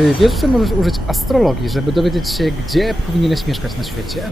Czy wiesz, że możesz użyć astrologii, żeby dowiedzieć się, gdzie powinieneś mieszkać na świecie?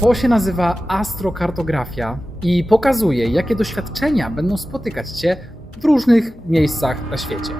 To się nazywa astrokartografia i pokazuje, jakie doświadczenia będą spotykać cię w różnych miejscach na świecie.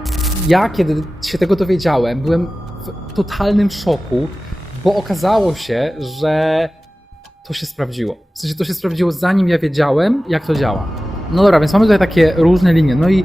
Ja, kiedy się tego dowiedziałem, byłem w totalnym szoku, bo okazało się, że to się sprawdziło. W sensie to się sprawdziło zanim ja wiedziałem, jak to działa. No dobra, więc mamy tutaj takie różne linie. No i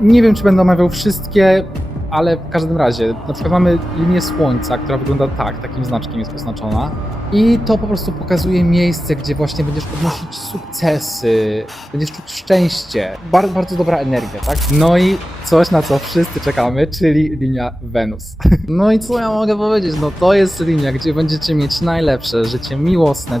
nie wiem, czy będę omawiał wszystkie, ale w każdym razie, na przykład mamy linię Słońca, która wygląda tak, takim znaczkiem jest oznaczona. I to po prostu pokazuje miejsce, gdzie właśnie będziesz odnosić sukcesy, będziesz czuć szczęście. Bardzo, bardzo dobra energia, tak? No i coś, na co wszyscy czekamy, czyli linia Wenus. No i co ja mogę powiedzieć? No to jest linia, gdzie będziecie mieć najlepsze życie miłosne,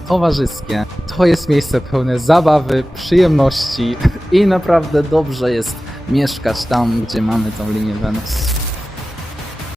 towarzyskie. To jest miejsce pełne zabawy, przyjemności i naprawdę dobrze jest mieszkać tam, gdzie mamy tą linię Wenus.